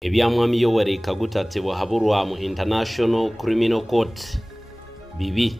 ebya mwami yoweri kaguta tebwahabulwa mu international criminal court. Bibi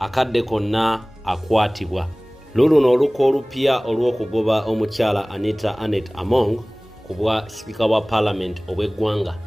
akadde konna akwatibwa. Luluno oluka olupya olw'okugoba omukyala anita anet among ku bwa sipiika bwa paalamenti obw'eggwanga.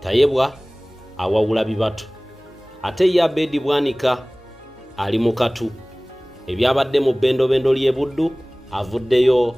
Tayebwa awawula bibatu. Ate ye abedi bwanika ali mu katu. Ebyabadde mu bbendobendo ly'e buddu avuddeyo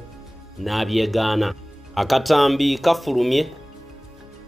n'abyegaana akatambi kafulumye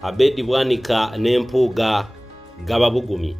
abedi bwanika n'empuuga gababugumye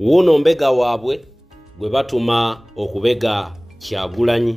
wuuno mbega waabwe gwe batuma okubega kyagulanyi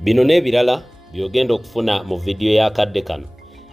bino n'ebirala by'ogenda okufuna mu vidiyo y'akadde kano.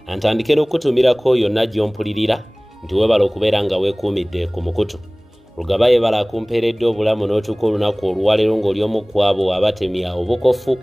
Antandike n'okutumirako yonna gy'ompulirira nti weebala okubeera nga weekuumidde ku mukutu. Lugaba yeebala akumpeeredde obulamu n'otuuka olunaku olwaleero ng'olyomu ku abo abatemya obukofu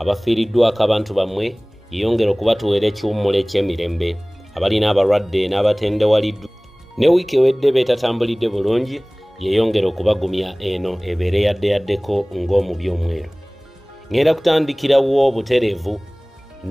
abafiiriddwako abantu bammwe yeyongera okubatuweera ekiwummula eky'emirembe abalina abalwadde n'abatendewaliddwa ne wiiki ewedde beetatambulidde bulungi yeyongera okubagumya eno ebeere yaddeyaddeko ng'omubi omweru. Ŋŋenda kutandikirawo obutereevu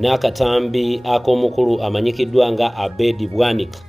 n'akatambi ak'omukulu amanyikiddwa nga abedi bwanika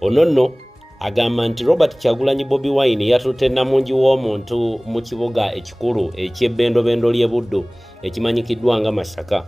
ono nno agamba nti robert kyagulanyi bobi wine yatutte namungi w'omuntu mu kibuga ekikulu eky'ebbendobendo ly'e buddu ekimanyikiddwa nga masaka.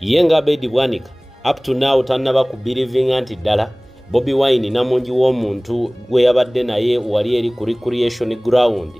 Ye nga abedi bwanika up to now tannaba kubirivinga nti ddala bobi wine namungi w'omuntu gwe yabadde naye wali eri ku recreation ground.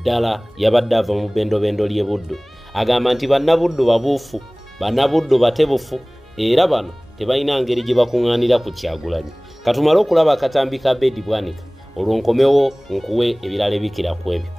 Ddala yabadde ava mu bbendobendo ly'e buddu. Agamba nti bannabuddu babuufu bannabuddu batebufu era bano tebalina ngeri gye bakuŋŋaanira ku kyagulanyi. Katumale okulaba akatambi ka bedi bwanika olwo nkomewo nkuwe ebirala ebikira ku ebyo.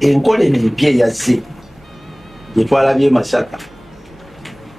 Enkola eno empya eyazze gyetwalabye masaka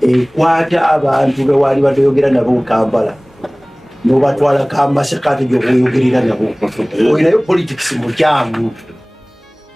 ekwata abantu bewaali batoyogera nabo kampala. Nobatwala kamasaka ate gyoboyogerera nabo. Oyinayo politics mukyamu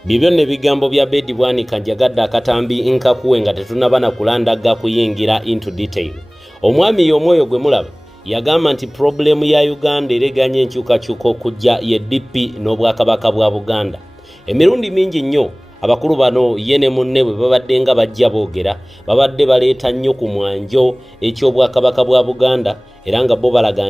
bibyo nno ebigambo bya bedi bwanika njagadde akatambi nkakuwe nga tetunaba na kulandaga kuyingira into detail. Omwami ye omwoyo gwe mulaba yagamba nti pulobulemu ya uganda ereganya enkyukakyuka okujja ye dp n'obwakabaka bwa buganda. Emirundi mingi nnyo abakulu bano ye ne munne bwe babadde nga bajja boogera babadde baleeta nnyo ku mwanjo eky'obwakabaka bwa buganda era nga bo balaga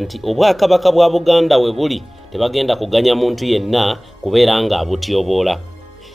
nti obwakabaka bwa buganda we buli tebagenda kuganya muntu yenna kubeera nga abutyoboola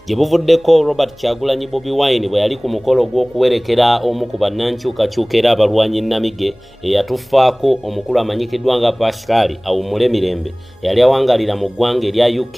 gye buvuddeko robert kyagulanyi bobi wine bwe yali ku mukolo gw'okuwerekera omu ku bannankyukakyuka era abalwanyi namige eyatufaako omukulu amanyikiddwa nga pascali awummule mirembe yali awangalira mu ggwanga erya uk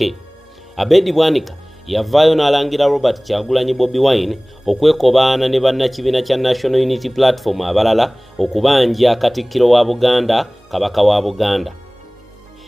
abedi bwanika yavaayo n'alangira robert kyagulanyi bobi wine okwekobaana ne bannakibiina kya national unity platform abalala okubanja katikkiro wa buganda kabaka wa buganda.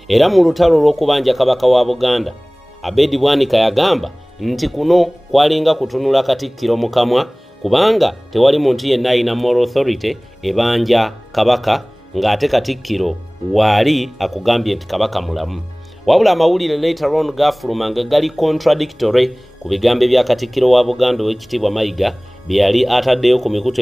Era mu lutalo olw'okubanja kabaka wa buganda abedi bwanika yagamba nti kuno kwalinga kutunula katikkiro mu kamwa kubanga tewali muntu yenna alina moral authority ebanja kabaka ng'ate katikkiro waali akugambye nti kabaka mulamu wabula amawulire later on gafuluma nga gali contradictory ku bigambo ebya katikkiro wa buganda ow'ekitiibwa mayiga bye yali ataddeyo ku mikutu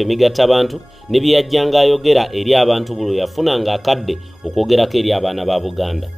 emigatta abantu ne bye yajjanga ayogera eri abantu buli yafunanga akadde okwogerako eri abaana ba buganda.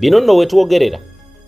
Bino nno we twogerera.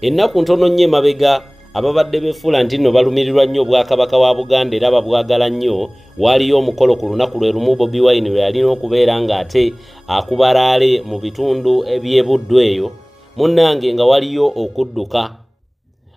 Ennaku ntono nnyo emabega ababadde befuula nti nno balumirirwa nnyo obwakabaka wa buganda era babwagala nnyo waaliyo omukolo ku lunaku lwe lumu bobi wine lwe yalina okubeera ng'ate akubalaale mu bitundu ebyebuddu eyo munnange nga waliyo okudduka.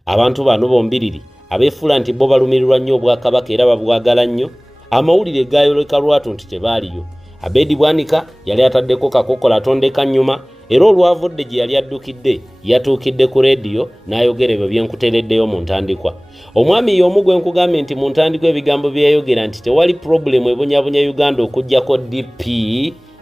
Abantu bano bombiriri abeefuula nti bo balumirirwa nnyo obwakabaka era babwagala nnyo. Amawulire gayoleka lwatu nti tebaaliyo. Abedi bwanika yali ataddeko kakokola atondeka nnyuma era olwavudde gye yali addukidde yatuukidde ku leediyo n'ayogera ebyo byenkuteereddeyo mu ntandikwa. Omwami y'omu gwe nkugambye nti mu ntandikwa ebigambo bye yayogera nti tewali pulobulemu ebunyabunya uganda okugjako dp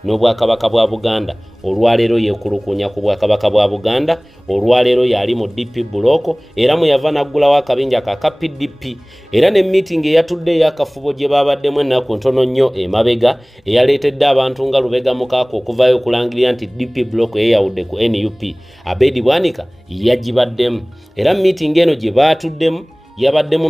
n'obwakabaka bwa buganda. Olwaleero yeekulukunya ku bwakabaka bwa buganda olwaleero yali mu dp buloko era mwe yava n'aggulawo akabinja ka ka pdp era ne miitingi eyatudde ey'akafubo gye babaddemu ennaku ntono nnyo emabega eyaleetedde abantu nga lubega mukaaka okuvayo okulangirira nti dp buloko yeyawudde ku nup abedi bwanika yagibaddemu. Era miitingi eno gye baatuddemu yabaddemu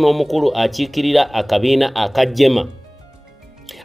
n'omukulu akiikirira akabiina akajjema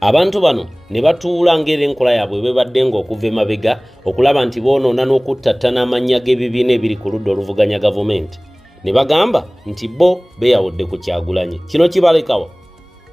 abantu bano ne batuula ng'era enkola yaabwe bebadde ng'okuva emabega okulaba nti boonoona n'okuttattana amannya g'ebibiina ebiri ku ludda oluvuganya gavumenti. Ne bagamba nti bo beeyawudde ku kyagulanyi. Kino kibalekawa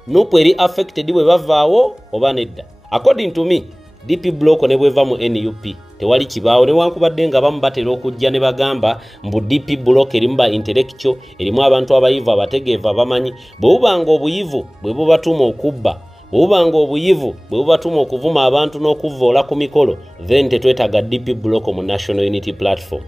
nupu eri affected bwe bavaawo oba nedda? According to me dp block ne bweva mu nup tewali kibaawo. Newankubadde nga bamu batera okujja ne bagamba mbu dp block erimu ba intellectual erimu abantu abayivu abategeevu abamanyi. Bwe bubanga obuyivu bwe bubatuma okubba bwe bubanga obuyivu bwe bubatuma okuvuma abantu n'okuvoola ku mikolo then tetwetaga dp block mu national unity platform.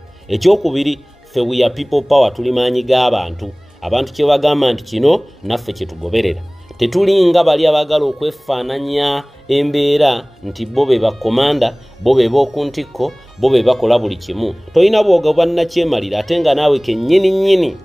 Ekyokubiri ffe we are people power tuli maanyi g'abantu abantu kye bagamba nti kino naffe kyetugoberera tetulinga bali abagala okwefaananya embeera nti bo be bakomanda bo be b'okuntikko bo be bakola buli kimu. Tolina bwoga bwannakyemalira ate nga naawe kennyini nnyini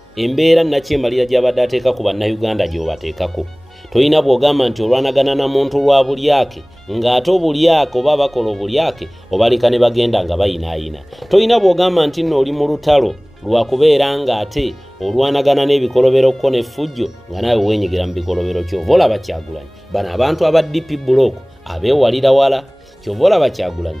embeera nakyemalira gy'abadde ateeka ku bannayuganda gy'obateekako tolina bw'ogamba nti olwanagana na muntu lwa bulyake ng'ate obulyake oba bakola obulyake obaleka ne bagenda nga bayinaayina. Tolina bw'ogamba nti nno oli mu lutalo lwakubeera ng'ate olwanagana n'ebikolobero kko n'effujjo nga naawe weenyigira mu bikolobero kyova olaba kyagulanyi bano abantu aba dp buloko abeewalira wala kyova olaba kyagulanyi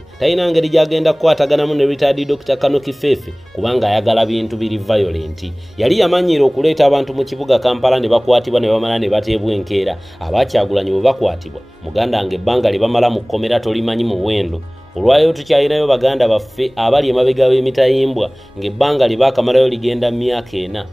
talina ngeri gyagenda kukwataganamu ne ritadi dr kanoki feefe kubanga ayagala bintu biri violenti yali yamanyiira okuleeta abantu mu kibuga kampala ne bakwatibwa ne bamala ne bateebwa enkeera. Abakyagulanyi bwe bakwatibwa muganda nga ebbanga lye bamala mu kkomera tolimanyi muwendo olwayo tukyalinayo baganda baffe abali emabega b'emitayimbwa ng'ebbanga lye baakamalayo ligenda myaka ena.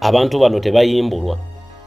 Abantu bano tebayimbulwa.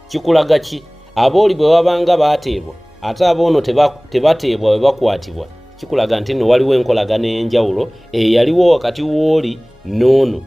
Kikulaga ki? Abooli bwe babanga baateebwa ate aboono tebateebwa bwe bakwatibwa kikulaga nti nno waliwo enkolagano ey'enjawulo eyaliwo wakati w'oli n'ono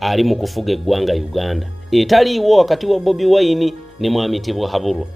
ali mu kufuga eggwanga uganda. Etaliiwo wakati wa bobi wayini ne mwamitibwa habulwa.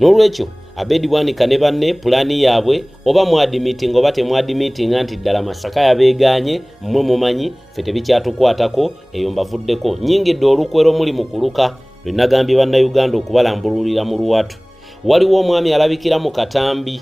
N'olwekyo abedi bwanika ne banne pulaani yaabwe oba mwadimitinga oba temwadimitinga nti ddala masaka yabeeganye mmwe mumanyi ffe tebikyatukwatako eyo mbavuddeko. Nyingidde olukwero muli mu kuluka lwe nagambye bannayuganda okubalambululira mu luwatu waliwo omwami alabikira mu katambi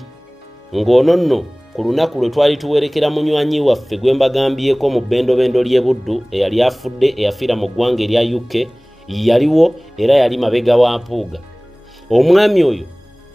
ng'ono nno ku lunaku lwe twali tuwerekera munywanyi waffe gwe mbagambyeko mu bbendobendo ly'e buddu eyali afudde eyafiira mu ggwanga erya uk yaliwo era yali mabega wa mpuuga. Omwami oyo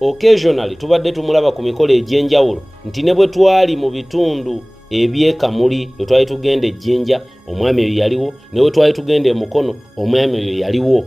occasionally tubadde tumulaba ku mikolo egy'enjawulo nti ne bwe twali mu bitundu ebyekamuli bwe twali tugenda ejjinja omwami oyo yaliwo ne bwe twali tugenda emukono omwami oyo yaliwo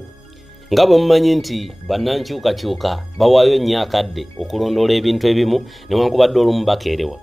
nga bwe mumanyi nti bannankyukakyuka bawaayo nnyo akadde okulondoola ebintu ebimu newankubadde olumu bakeerewa.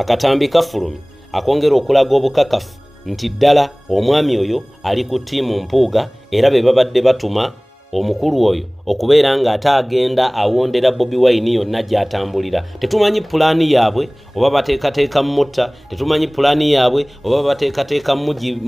Akatambi kafulumi akwongera okulaga obukakafu nti ddala omwami oyo ali ku ttiimu mpuuga era be babadde batuma omukulu oyo okubeera ng'ate agenda awondera bobi wayini yonna gy'atambulira. Tetumanyi pulaani yaabwe oba bateekateeka mutta tetumanyi pulaani yaabwe oba bateekateeka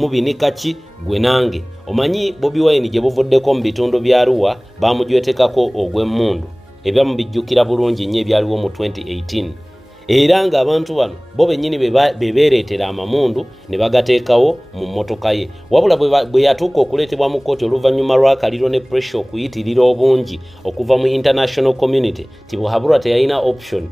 mubinika ki? Gwe nange. Omanyi bobi wayini gye buvuddeko mu bitundu bya ruwa bamujwetekako ogw'emmundu. Ebyamu bijjukira bulungi nnyo ebyaliwo mu 2018 era ng'abantu bano bo bennyini be beereetera amamundu ne bagateekawo mu mmotoka ye. Wabula bwe yatuuka okuleetebwa mu kkooti oluvannyuma lw'akaliro ne pressure okuyitirira obungi okuva mu international community ti buhabulwa teyalina option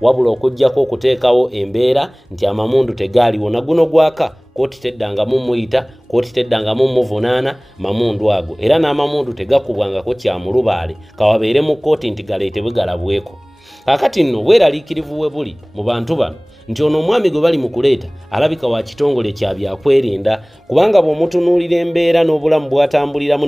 wabula okugjako okuteekawo embeera nti amamundu tegaaliwo. Naguno gwaka kooti teddangamu muyita kooti teddangamu muvunaana mamundu ago. Era n'amamundu tegakubwangako kyamulubaale kawabeere mu kkooti nti galeetebwe galabweko kaakati nno bweraliikirivu we buli mu bantu bano nti ono omwami gwe bali mu kuleeta alabika wa kitongole kya byakwerinda kubanga bw'omutunuulira embeera n'obulamu bw'atambuliramu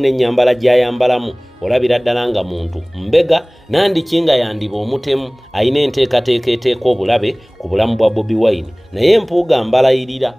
n'ennyambala gy'ayambalamu olabira ddala nga muntu mbega nandiki nga yandiba omutemu ayina enteekateeka eteeka obulabe ku bulamu bwa bobi wine. Naye empuuga mbalayirira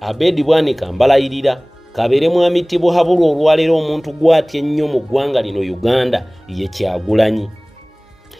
abedi bwanika mbalayirira kabeere mwamiti buhabulwa olwaleero omuntu gwatya ennyo mu ggwanga lino uganda ye kyagulanyi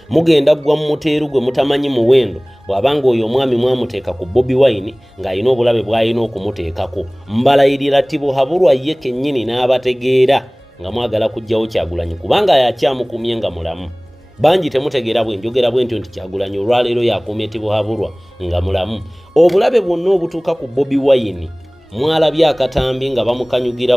mugenda gwa mu muteeru gwe mutamanyi muwendo bw'abanga oyo omwami mwamuteeka ku bobi wine ng'alina obulabe bw'alina okumuteekako. Mbalayirira ti buhabulwa ye kennyini n'abategeera nga mwagala kugjawo kyagulanyi kubanga yakyamukumye nga mulamu. Bangi temutegeera bwe njogera bwe ntyo nti kyagulanyi olwaleero yakumye ti buhabulwa nga mulamu. Obulabe bwonna obutuuka ku bobi wine mwalabye akatambi nga bamukanyugira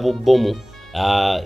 bubbomu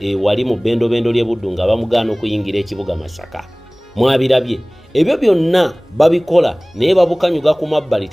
e, wali mu bbendobendo ly'ebuddu nga bamugaana okuyingira ekibuga masaka mwabirabye. Ebyo byonna babikola naye babukanyuga ku mabbali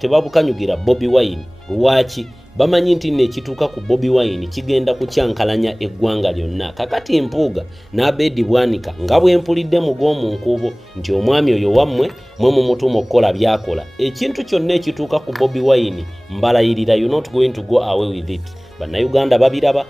tebabukanyugira bobi wine. Lwaki? Bamanyi nti nno ekituuka ku bobi wine kigenda kukyankalanya eggwanga lyonna. Kakati empuuga n'abeedi bwanika nga bwe mpulidde mug'omu nkuubo nti omwami oyo wammwe mwe mumutuma okukola byakola. Ekintu kyonna ekituuka ku bobi wine mbalayirira you not going to go away with it. Bannayuganda babiraba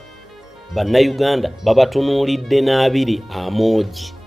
bannayuganda babatunuulidde n'abiri amoogi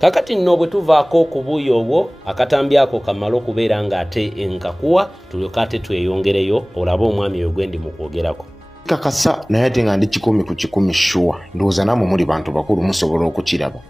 kakati nno bwe tuvaako ku buuyi obwo akatambi ako kamale okubeera ng'ate enkakuwa tulyoka ate tweyongereyo olabe omwami oyo gwe ndi mu kwogerako. Kakasa naye ate nga ndi kikumi ku kikumi shuwa ndowooza nammwe muli bantu bakulu musobola okukiraba.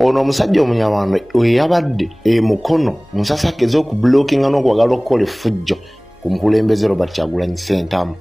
Ono omusajja omunyarwanda weyabadde emukono musasake ez'okubulokinga n'okwagala okukola effujjo ku mukulembeze robert kyagulanyi sentamu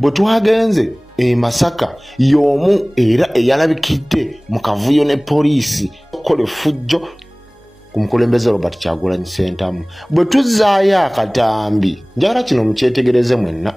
bwe twagenze e masaka y'omu era eyalabikidde mu kavuyo ne poliisi okukola effujjo ku mukulembeze robert kyagulanyi sentamu bwe tuzzaayo akatambi njagala kino mukyetegereze mwenna.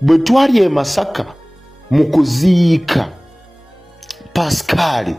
Bwe twali e masaka mu kuziika pasikaali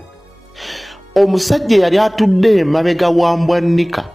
omusajja eyali atudde emabega wa mbwannika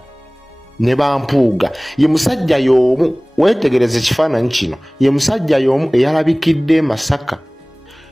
ne bampuuga. Ye musajja y'omu weetegereza ekifaananyi kino ye musajja y'omu eyalabikidde masaka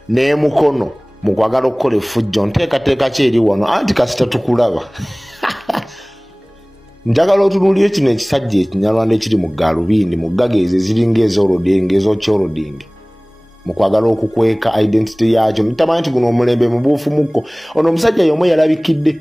n'emukono mu kwagala okukola effujjo. Nteekateeka ki eri wano? Anti kasita tukulaba. Njagala otunuulire kino ekisajja ekinyarwanda ekiri mu gaalubindi mu ggaga ezo eziringa ez'olodingi ez'okyorodingi mu kwagala okukweka identity yakyo nitamanyi nti guno omulembe mubuufu mukko ono omusajja y'omu eyalabikidde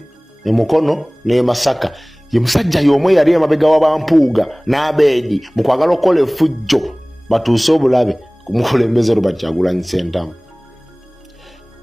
emukono n'emasaka ye musajja y'omu eyali emabega w'abampuuga n'abeedi mu kwagala okukola effujjo batuuse obulabe ku mukulembeze robert kyagulanyi sentamu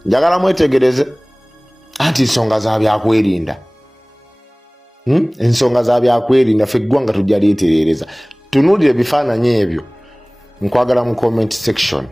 njagala mwetegereze anti ensonga za byakwerinda Hmm? ensonga za byakwerinda fe eggwanga tujja lyeterereza tunuulire ebifaananyi ebyo nkwagala mu comment section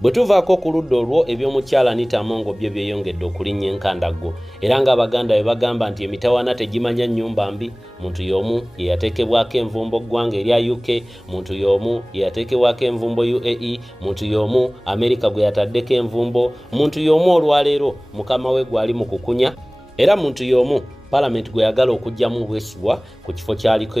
bwe tuvaako ku ludda olwo ebyomukyala anita mongo byo byeyongedde okulinnya enkandago era ng'abaganda bwe bagamba nti emitawaana tegimanya nnyumba mbi muntu y'omu ye yateekebwako envumbo ggwanga erya uk muntu y'omu ye yateekebwako envumbo uae muntu y'omu amerika gwe yataddeko envumbo muntu y'omu olwaleero mukama we gwali mu kukunya era muntu y'omu palamenti gwe yagala okugjamu obwesigwa ku kifo kyaliko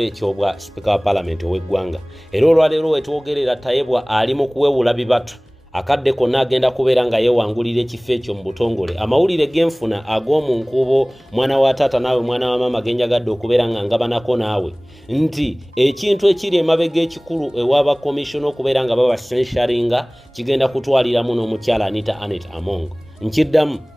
ekyobwa sipiika wa palamenti ow'eggwanga. Era olwaleero wetwogerera tayebwa ali mu kuwewula bibatu akadde konna agenda kubeera nga yeewangulira ekifo ekyo mu butongole. Amawulire genfuna ag'omu nkuubo mwana wa taata naawe mwana wa maama genjagadde okubeera nga ngabanako naawe. Nti ekintu ekiri emabega ekikulu ewabakomishona okubeera nga babasensharinga kigenda kutwaliramu n'omukyala anita anet among. Nkiddamu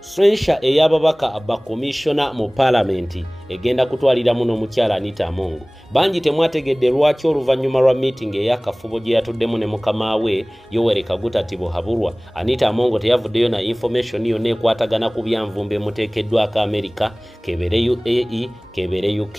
sensha ey'ababaka bakomishona mu paalamenti egenda kutwaliramu n'omukyala anita amongo. Bangi temwategedde lwaki oluvannyuma lwa miitingi ey'akafubo gye yatuddemu ne mukama we yoweri kaguta tibuhaburwa anita amongo teyavuddeyo na information yonna ekwatagana ku byanvumba emuteekeddwako amerika kebere uae kebere uk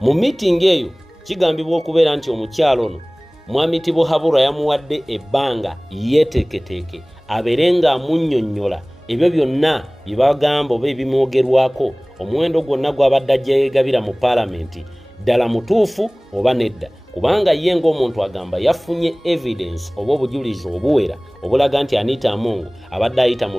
mu miitingi eyo kigambibwa okubeera nti omukyalo ono mwami tibuhaburwa yamuwadde ebbanga yeeteeketeeke abeere ng'amunnyonnyola ebyo byonna bye bagamba oba ebimwogerwako omuwendo gwonna gw'abadde ajja yeegabira mu paalamenti ddala mutuufu oba nedda. Kubanga ye ng'omuntu agamba yafunye evidence oba obujulizi obuwera obulaga nti anita amongo abadde ayita mu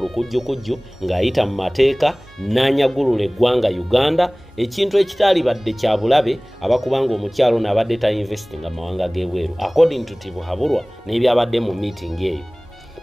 lukujjukujju ng'ayita mu mateeka n'anyagulula eggwanga uganda ekintu ekitaalibadde kya bulabe abakubanga omukyalo ono abadde tainvestinga mu mawanga g'ebweru according to tibuhaburwa n'ebyabadde mu miitingi eyo.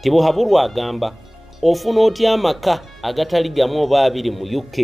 Tibuhaburwa agamba ofuna otya amaka agatali gamu oba abiri mu uk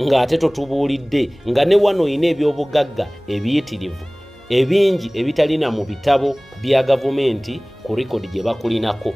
ng'ate totubuulidde nga ne wano olina ebyobugagga ebiyitirivu ebingi ebitalina mu bitabo bya gavumenti ku rekodi gye bakulinako.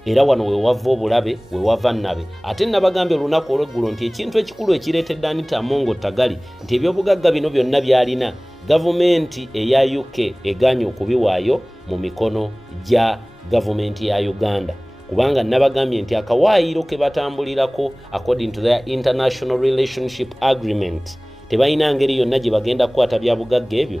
Era wano wewava obulabe wewava nabe ate nabagambye olunaku olweggulo nti ekintu ekikulu ekireetedde anita mongo tagali nti ebyobugagga bino byonna byalina gavumenti eya uk eganye okubiwaayo mu mikono gya gavumenti ya uganda kubanga nabagambye nti akawaayiro ke batambulirako according to their international relationship agreement tebalina ngeri yonna gye bagenda kukwata bya bugagga ebyo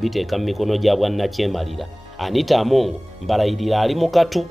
biteeka mu mikono gya bwannakyemalira. Anita amongo mbalayirira ali mu katu.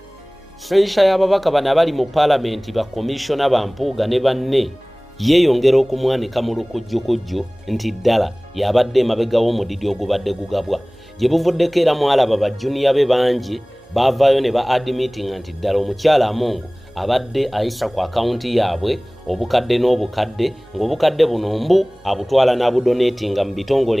Sensha y'ababaka bano abali mu paalamenti bakomishona bampuuga ne banne yeeyongera okumwanika mu lukujjukujju nti ddala y'abadde emabega w'omudidi ogubadde gugabwa. Gye buvuddeko era mwalaba bajjuniya be bangi baavaayo ne ba admitinga nti ddala omukyala amongo abadde ayisa ku akawunti yaabwe obukadde n'obukadde ng'obukadde buno mbu abutwala n'abudoneetinga mu bitongole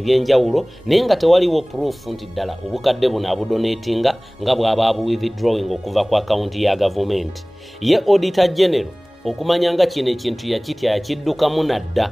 ebyenjawulo naye nga tewaliwo puruufu nti ddala obukadde buno abudoneetinga nga bw'aba abuwithdrawing okuva ku akawunti ya gavumenti ye auditor general okumanya nga kino ekintu yakitya yakiddukamu nadda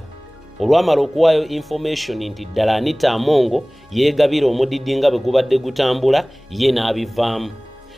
olwamala okuwaayo information nti ddala anita amongo yeegabira omudidi nga bwe gubadde gutambula ye n'abivaamu.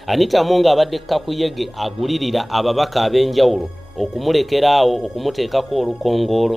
Anita amongo abadde kakuyege agulirira ababaka ab'enjawulo okumulekeraawo okumuteekako olukongoolo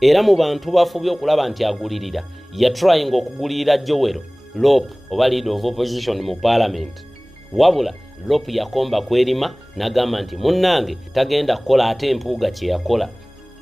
era mu bantu bafubye okulaba nti agulirira yatryinga okugulirira jowero lop oba leader of opposition mu parliament. Wabula lop yakomba kwerima n'agamba nti munnange tagenda kukola ate empuuga kye yakola.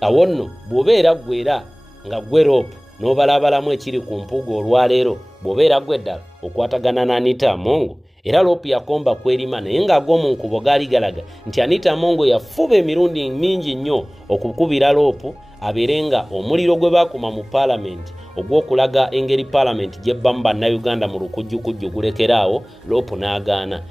Awo nno bw'obeera gwera nga gwe lop n'obalabalamu ekiri ku mpuuga olwaleero bw'obeera gwe ddala okwatagana na anita mongo era lop yakomba kwerima naye ng'ag'omunkubo gaali galaga nti anita mongo yafuba emirundi mingi nnyo okukubira loopu abeere nga omuliro gwe baakuma mu paalamenti ogw'okulaga engeri paalamenti gyebbamu bannayuganda mu lukujjukujju gulekeraawo loopu n'agaana.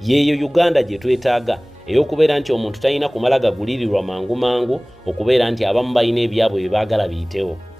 Yeeyo uganda gye twetaaga ey'okubeera nti omuntu talina kumala gagulirirwa mangu mangu okubeera nti abamu balina ebyabwe bye baagala biyitewo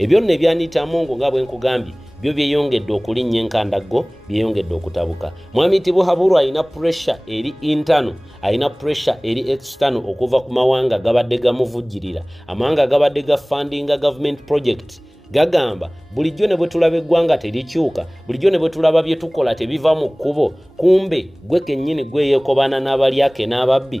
ebyo nno ebyanitamu ngo nga bwe nkugambye byo byeyongedde okulinnya enkandaggo byeyongedde okutabuka. Mwami tibuhabulu alina puresure eri intano alina puresure eri extano okuva ku mawanga gabadde gamuvujjirira. Amawanga gabadde gafandinga government project. Gagamba bulijjo ne bwe tulaba eggwanga terikyuka bulijjo ne bwe tulaba bye tukola tebiva mu kkubo kumbe gwe kennyini gweyeekobana n'abalyake n'ababbi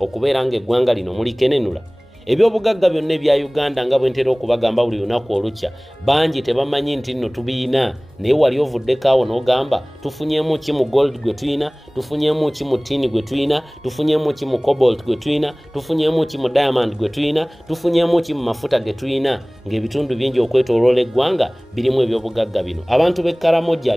okubeera ng'eggwanga lino mulikenenula ebyobugagga byonna ebya uganda nga bwe ntera okubagamba buli lunaku olukya bangi tebamanyi nti nno tubiina. Naye wali ovuddeko awo n'ogamba tufunyemu ki mu gold gwe tulina tufunyemu ki mu tini gwe tulina tufunyemu ki mu cobalt gwe tulina tufunyemu ki mu diamond gwe tulina tufunyemu ki mu mafuta ge tulina ng'ebitundu bingi okwetooloola eggwanga birimu ebyobugagga bino. Abantu b'e karamoja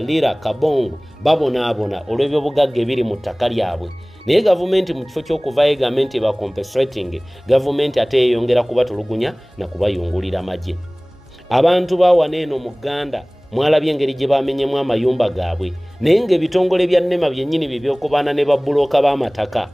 lira kabongo babonaabona olw'ebyobugagga ebiri mu ttaka lyabwe. Naye gavumenti mu kifo ky'okuvaayo egambe nti bacompensating gavumenti ate yeyongera kubatulugunya nakubayungulira magye. Abantu bawana eno mu gganda mwalabye engeri gye bamenyemu amayumba gaabwe naye ng'ebitongole bya nnema byennyini bye byokubaana ne babulooka b'amataka.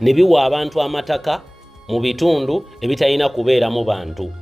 Ne biwa abantu amataka mu bitundu ebitalina kubeeramu bantu.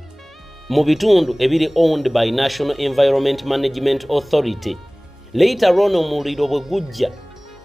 Mu bitundu ebiri owned by national environment management authority later on omuliro bwe gujja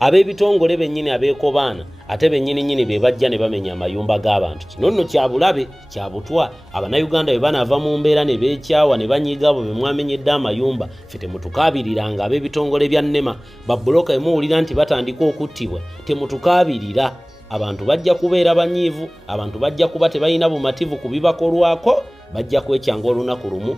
ab'ebitongole bennyini abeekobaana ate bennyininyini be bajja ne bamenya amayumba g'abantu. Kino nno kyabulabe kyabutwa abannayuganda bwe banaava mu mbeera ne beekyawa ne banyiiga abo be mwamenyedde amayumba. Ffe temutukaabiriranga ab'ebitongole bya nnema. Babbuloka emuwulira nti batandika okuttibwa temutukaabirira abantu bajja kubeera banyiivu abantu bajja kuba tebalina bumativu ku bibakolwako bajja kwekyanga olunaku lumu.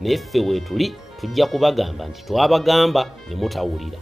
Naye ffe weetuli tujja kubagamba nti twabagamba ne mutawulira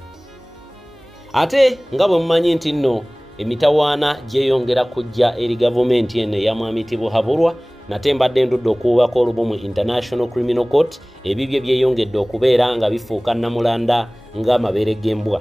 ate nga bwe mumanyi nti nno emitawaana gyeyongera kujja eri gavumenti eno eyamwami tibuhabulwa nate mbadde ndudde okuwubako olubumu international criminal court ebibye byeyongedde okubeera nga bifuuka namulanda ng'amabeere g'embwa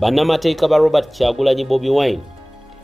bannamateeka ba robert kyagulanyi bobi wine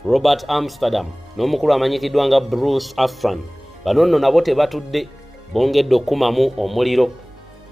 robert amsterdam n'omukulu amanyikiddwa nga bruce afran bano nno nabo tebatudde bongedde okukumamu omuliro.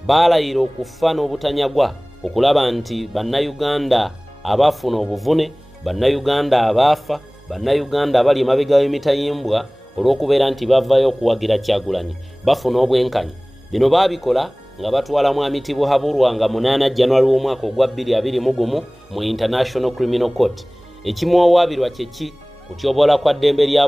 Baalayira okufa n'obutanyagwa okulaba nti bannayuganda abaafuna obuvune bannayuganda abaafa bannayuganda abali emabega w'emitayimbwa olw'okubeera nti bavayo okuwagira kyagulanyi bafuna obwenkanyi. Bino baabikola nga batwala mwami tibuhabulwa nga 8 january w'omwaka ogwa 2021 mu international criminal court. Ekimwawaabirwa kyeki kutyobola kwa ddembe lya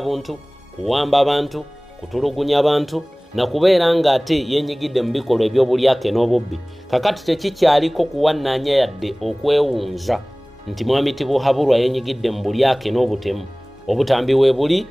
buntu kuwamba abantu kutulugunya abantu nakubeera ng'ate yenyigidde mu bikolwa ebyobulyake n'obubbi. Kakati tekikyaliko kuwannaanya yadde okwewunza nti mwami tibuhabulwa yenyigidde mu bulyake n'obutemu. Obutambi weebuli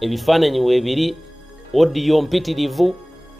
ebifaananyi weebiri odiyo mpitirivu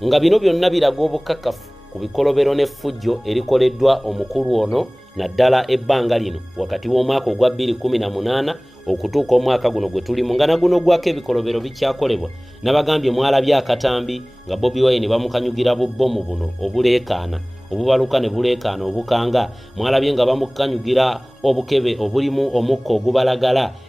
nga bino byonna biraga obukakafu ku bikolobero n'effujjo erikoleddwa omukulu ono naddala ebbanga lino wakati w'omwaka ogwa 2018 okutuuka omwaka guno gwe tulimu nga naguno gwako ebikolobero bikyakolebwa nabagambye mwalabye akatambi nga bobi wine bamukanyugira bubbomu buno obuleekaana obubaluka ne buleekaana obukanga. Mwalabye nga bamukanyugira obukebe obulimu omukka ogubalagala.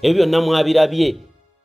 Ebyo byonna mwabirabye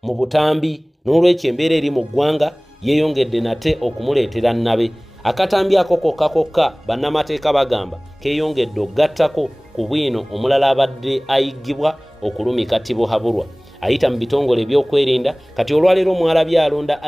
mu butambi n'olwekyo embeera eri mu ggwanga yeeyongedde nate okumuleetera nnabe. Akatambi ako kokka kokka bannamateeka bagamba keeyongedde okugattako ku bwino omulala abadde ayigibwa okulumika tibuhabulwa ayita mu bitongole ebyokwerinda kati olwaleero mwalabye alonda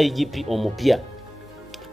igp omupya.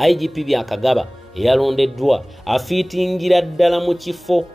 Igp byakagaba eyalondeddwa afiitingira ddala mu kifo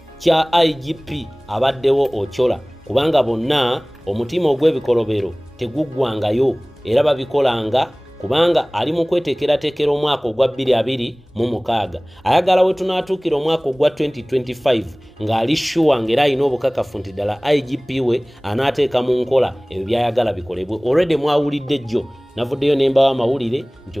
kya igp abaddewo okyola kubanga bonna omutima ogw'ebikolobero teguggwangayo era babikolanga kubanga ali mu kweteekerateekera omwaka ogwa 2026 ayagala we tunaatuukira omwaka ogwa 2025 ng'ali shuwa ng'era alina obukakafu nti ddala igp we anaateeka mu nkola. Ebyo byayagala bikolebwe. Olredi mwawulidde jjo. Navuddeyo nembawo amawulire nti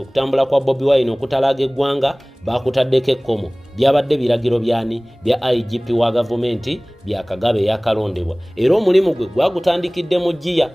okutambula kwa bobi wine okutalaaga eggwanga bakutaddeko ekkomo. Byabadde biragiro byani? Bya igp wa gavumenti byakagabe eyakalondebwa. Era omulimu gwe gwagutandikidde mu jiya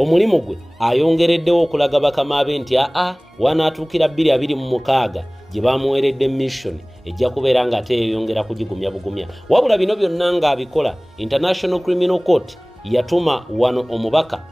omulimu gwe ayongereddewo okulaga bakama be nti aa wanaatuukira 226 gye bamuweredde mission ejja kubeera nga ate yeyongera kugigumya bugumya. Wabula bino byonna ng'abikola international criminal court yatuma wano omubaka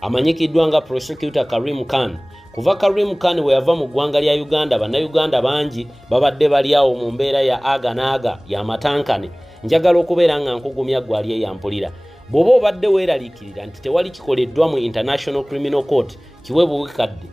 amanyikiddwa nga prosecutor karim khan. Kuva karim khan we yava mu ggwanga lya uganda bannayuganda bangi babadde bali awo mu mbeera ya aga naaga yamatankane njagala okubeera nga nkugumya gwali eyampulira bw'oba obadde weeraliikirira nti tewali kikoleddwa mu international criminal court kiwe buwekadde.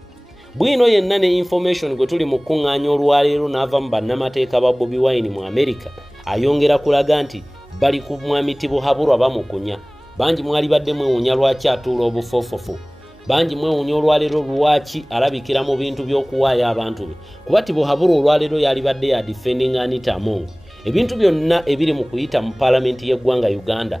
Bwino yenna ne information gwe tuli mu kuŋŋaanya olwaleero n'ava mu bannamateeka ba bobi wine mu america ayongera kulaga nti bali ku mwami tibuhabulwa bamukunya. Bangi mwali badde mwewuunya lwaki atuula obufofofu bangi mwewuunya olwaleero lwaki alabikira mu bintu by'okuwaayo abantu be? Kuba tibuhabulwa olwaleero yali badde ya defending anita amongo ebintu byonna ebiri mu kuyita mu paalamenti y'eggwanga uganda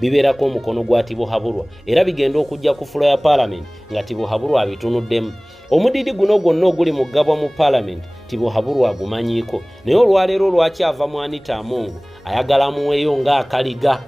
bibeerako omukono gwa tibuhabulwa era bigenda okujja ku fulo ya paalamenti nga tibuhabulwa abitunuddemu omudidi guno gwonna oguli mu ggabwa mu paalamenti tibuhabulwa agumanyiiko. Naye olwaleero lwaki ava mu anita amongo ayagala muweeyo ng'akaliga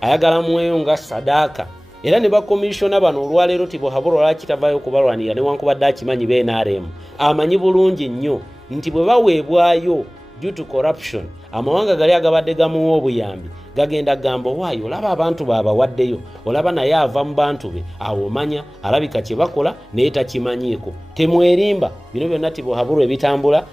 ayagala muweeyo nga sadaaka. Era ne bakomishona bano olwaleero tibuhabulwa lwaki tavaayo kubalwanira newankubadde akimanyi bnrm amanyi bulungi nnyo nti bwe baweebwayo due to corruption. Amawanga gali agabadde gamuwa obuyambi. Gagenda gamba waayo olaba abantu baabawaddeyo olaba naye ava mu bantu be. Awo omanya alabika kye bakola naye takimanyiiko. Temwerimba. Bino byonna tibuhabulwa ebitambula.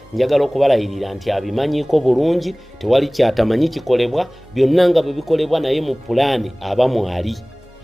Njagala okubalayirira nti abimanyiiko bulungi tewali kyatamanyi kikolebwa. Byonna nga bwe bikolebwa naye mu pulaani aba mwali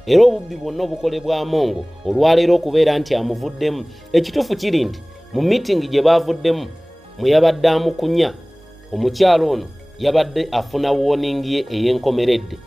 era obubbi bwonna obukolebwamu ngo olwaleero okubeera nti amuvuddemu. Ekituufu kiri nti mu mitingi gye baavuddemu mwe yabadde amukunya omukyalo ono yabadde afuna warning ye ey'enkomeredde.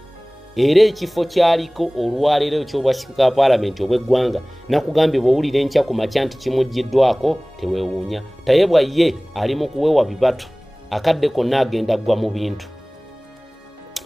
Era ekifo kyaliko olwaleero ekyobwasika paalamenti obw'eggwanga nakugambye bwowulira enkya ku makya nti kimuggiddwako teweewuunya. Tayebwa ye ali mu kuweewa bibatu akadde konna agenda ggwa mu bintu.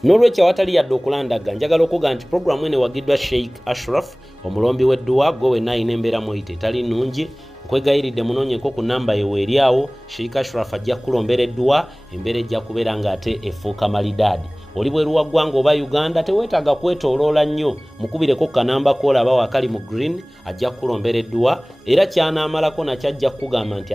N'olwekyo awatali yadde okulandaga njagala okuga nti puroguramu ene wagiddwa sheikh ashraf omulombi w'edduwa gwe wenna ayina embeera muyita etali nnungi nkwegayiridde munoonyeko ku namba yeweeryawo sheikh ashraf ajja kukulombera edduwa embeera ejja kubeera ng'ate efuuka malidaadi oli bweru wa ggwanga oba uganda teweetaaga kwetooloola nnyo. Mukubireko kanamba koolaba wakali mu green ajja kukulombera edduwa era kyanaamalako nakyo ajja kukugamba nti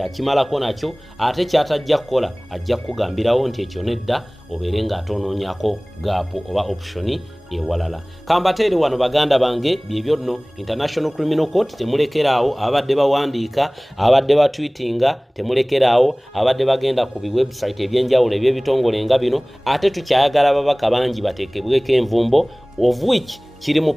akimalako nakyo ate kyatajja kukola ajja kukugambirawo nti ekyo nedda obeere ng'atoonoonyako gaapu oba optioni ewalala. Kambateere wano baganda bange byebyo nno international criminal court temulekeraawo abadde bawandiika abadde batwitinga temulekeraawo abadde bagenda ku biwebsite ebyenjawulo ebyebitongole nga bino ate tukyayagala ababaka bangi bateekebweko envumbo of which kiri mu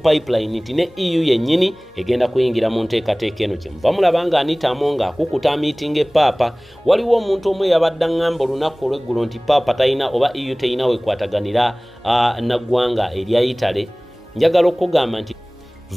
pipeline nti ne eu yennyini egenda kuyingira mu nteekateeka eno. Kyemuva mulaba nga anitamu nga akukuta miitinga epaapa waliwo omuntu omu eyabadde aŋŋamba olunaku olweggulo nti paapa talina oba eu terina wekwataganira uh, naggwanga erya itale njagala okugamba nti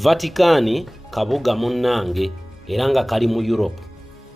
vatikaani kabuga munnange era nga kali mu europe.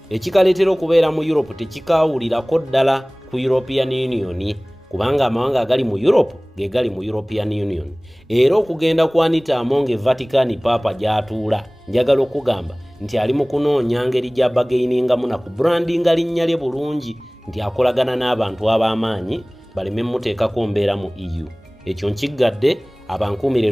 Ekikaleetera okubeera mu europe tekikawulirako ddala ku european union kubanga amawanga agali mu europe ge gali mu european union. Era okugenda kwanita amonga evaticani paapa gyatuula njagala okugamba nti ali mu kunoonya ngeri gyabageiningamu naku brandinga linnya lye bulungi nti akolagana n'abantu ab'amaanyi baleme muteekako mbeera mu eu ekyo nkiggadde abankuumire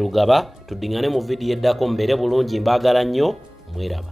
lugaba tuddiŋŋane mu vidiyo eddako mbeere bulungi mbaagala nnyo mweraba